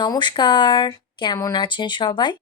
নমস্কার, কেমন আছেন সবাই?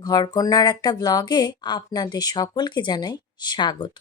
ঘরকন্যার একটা ব্লগে আপনাদের সকলকে জানাই স্বাগত।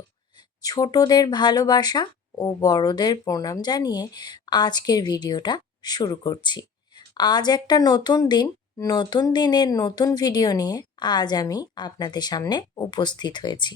ছোটদের ভালোবাসা ও বড়দের প্রণাম জানিয়ে আজকের ভিডিওটা শুরু করছি। আজ একটা নতুন দিন, নতুন দিনের নতুন ভিডিও নিয়ে আজ আমি আপনাদের সামনে উপস্থিত হয়েছি।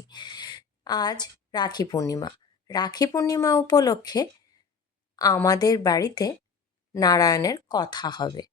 আজ রাখি পূর্ণিমা। রাখি পূর্ণিমা উপলক্ষে আমাদের বাড়িতে নারায়ণের কথা হবে।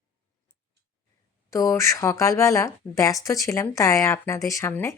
তো সকালবেলা ব্যস্ত ছিলাম, তাই আপনাদের সামনে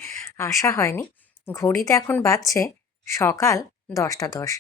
আসা হয়নি। ঘড়িতে এখন বাজছে সকাল দশটা দশ।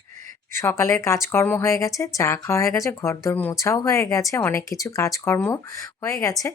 সকালের কাজকর্ম হয়ে গেছে, চা খাওয়া হয়ে গেছে, ঘরদোর মোছাও হয়ে গেছে, অনেক কিছু কাজকর্ম হয়ে গেছে।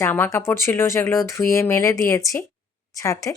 জামা কাপড় ছিল সেগুলো ধুয়ে মেলে দিয়েছি ছাতে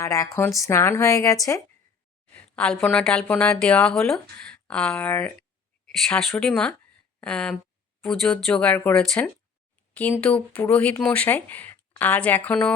আর এখন স্নান হয়ে গেছে। আলপনা টালপনা দেওয়া হলো, আর শাশুড়ি মা পুজোর জোগাড় করেছেন। কিন্তু পুরোহিত মশাই আজ এখনও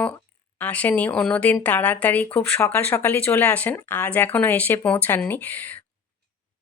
আসেনি অন্যদিন তাড়াতাড়ি খুব সকাল সকালই চলে আসেন। আজ এখনও এসে পৌঁছাননি।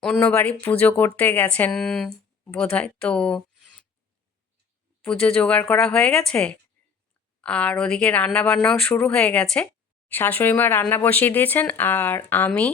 অন্য বাড়ি পুজো করতে গেছেন বোধহয়। তো পুজো জোগাড় করা হয়ে গেছে? আর ওদিকে রান্না বান্নাও শুরু হয়ে গেছে। শাশুড়ি মা রান্না বসিয়ে দিয়েছেন আর আমি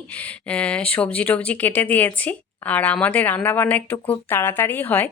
সবজি টবজি কেটে দিয়েছি। আর আমাদের রান্নাবান্না একটু খুব তাড়াতাড়ি হয়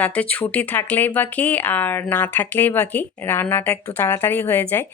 তাতে ছুটি থাকলেই বা কি আর না থাকলেই বা কি রান্নাটা একটু তাড়াতাড়ি হয়ে যায়।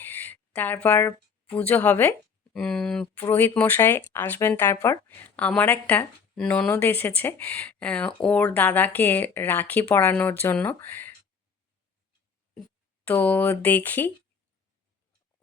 তারপর পুজো হবে পুরোহিত মশাই আসবেন তারপর। আমার একটা ননদ এসেছে ওর দাদাকে রাখি পরানোর জন্য। তো দেখি,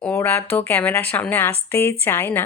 ওরা তো ক্যামেরার সামনে আসতেই চায় না।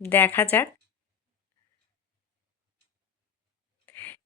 দেখা যাক।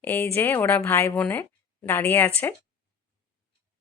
এই যে ওরা ভাই বোনে দাঁড়িয়ে আছে।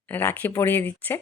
রাখি পরিয়ে দিচ্ছে।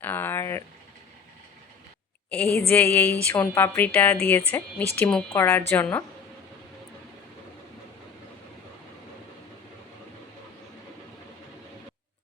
আর এই যে এই সোনপাপড়িটা দিয়েছে মিষ্টি মুখ করার জন্য।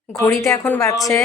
ঘড়িতে এখন বাজছে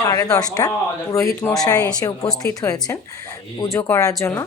সাড়ে দশটা। পুরোহিত মশাই এসে উপস্থিত হয়েছেন পুজো করার জন্য।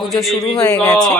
পুজো শুরু হয়ে গেছে।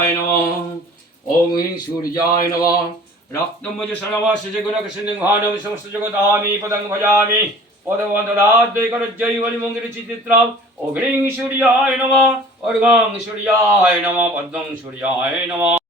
ওম হিং সূর্যায় নমঃ। রক্তমুজ সর্বস্য গুণকসিংহানম সমস্ত জগদামি পদং ভজামি। পদবন্দরাদ্বৈকরজ্জৈবলিমঙ্গির চিত্রাম অগ্নিং সূর্যায় নমঃ। অর্ঘং সূর্যায় নমঃ। পদ্মং সূর্যায় নমঃ।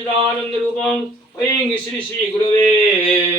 চিদানন্দ রূপং ঐং শ্রী শ্রী গুরুবে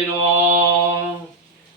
নমঃ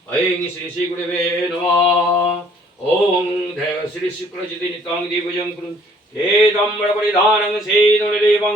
ঐং শ্রী শ্রী গুরুবে নমঃ ওম দেব শ্রী শুক্লজিতি নিত্যং দিবজং কুরু হে দম্র পরিধানং সেদুরদেবং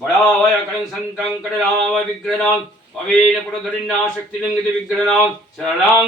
বড়াভয়করং সন্तं করণাম বিগ্রহণাম পবেন পুরধরিণা শক্তিলিঙ্গিতি বিগ্রহণাম শরণাং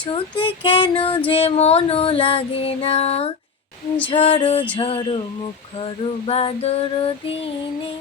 কিছুতে কেন যে মনো লাগে না? ঝড়ো ঝড়ো মুখর বাদর দিনে।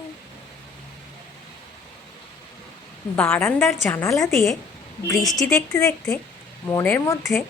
বারান্দার জানালা দিয়ে বৃষ্টি দেখতে দেখতে মনের মধ্যে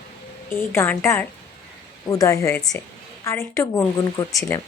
এই গানটার উদয় হয়েছে। আর একটু গুনগুন করছিলাম।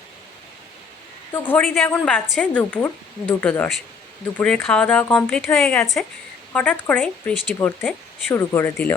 তো ঘড়িতে এখন বাজছে দুপুর দুটো দশ। দুপুরের খাওয়া দাওয়া কমপ্লিট হয়ে গেছে। হঠাৎ করে বৃষ্টি পড়তে শুরু করে দিল।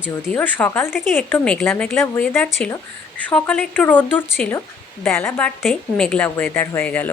যদিও সকাল থেকে একটু মেঘলা মেঘলা ওয়েদার ছিল, সকালে একটু রোদ্দুর ছিল, বেলা বাড়তেই মেঘলা ওয়েদার হয়ে গেল।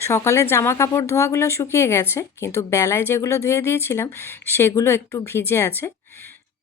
সকালে জামা কাপড় ধোয়াগুলো শুকিয়ে গেছে, কিন্তু বেলায় যেগুলো ধুয়ে দিয়েছিলাম, সেগুলো একটু ভিজে আছে।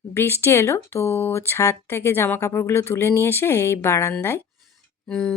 বৃষ্টি এলো, তো ছাদ থেকে জামা কাপড়গুলো তুলে নিয়ে এসে এই বারান্দায়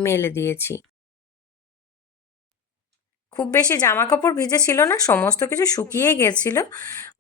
মেলে দিয়েছি। খুব বেশি জামা কাপড় ভিজে ছিল না, সমস্ত কিছু শুকিয়ে গেছিল।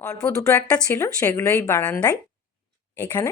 অল্প দুটো একটা ছিল সেগুলো এই বারান্দায় এখানে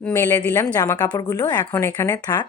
মেলে দিলাম জামা কাপড়গুলো এখন এখানে থাক।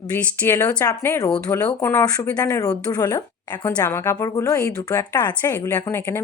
বৃষ্টি এলেও চাপ নেই, রোদ হলেও কোনো অসুবিধা নেই, রোদ্দুর হলেও। এখন জামা কাপড়গুলো এই দুটো একটা আছে, এগুলো এখন এখানে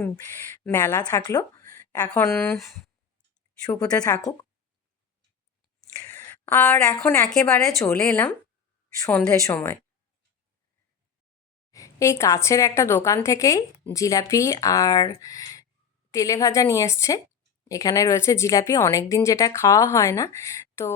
মেলা থাকল। এখন শুকোতে থাকুক। আর এখন একেবারে চলে এলাম সন্ধ্যের সময়। এই কাছের একটা দোকান থেকেই জিলাপি আর তেলে ভাজা নিয়ে এসছে। এখানে রয়েছে জিলাপি অনেক দিন যেটা খাওয়া হয় না। তো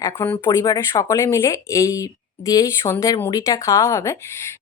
এখন পরিবারের সকলে মিলে এই দিয়েই সন্ধ্যের মুড়িটা খাওয়া হবে।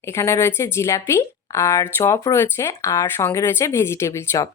এখানে রয়েছে জিলাপি আর চপ রয়েছে আর সঙ্গে রয়েছে ভেজিটেবিল চপ।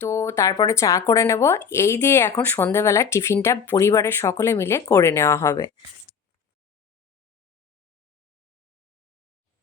তো তারপরে চা করে নেব। এই দিয়ে এখন সন্ধেবেলা টিফিনটা পরিবারের সকলে মিলে করে নেওয়া হবে।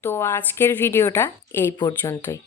তো আজকের ভিডিওটা এই পর্যন্তই।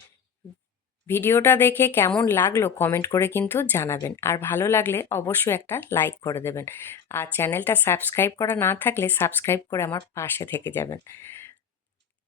ভিডিওটা দেখে কেমন লাগল কমেন্ট করে কিন্তু জানাবেন। আর ভালো লাগলে অবশ্যই একটা লাইক করে দেবেন। আর চ্যানেলটা সাবস্ক্রাইব করা না থাকলে সাবস্ক্রাইব করে আমার পাশে থেকে যাবেন।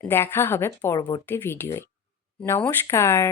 দেখা হবে পরবর্তী ভিডিওয়। নমস্কার।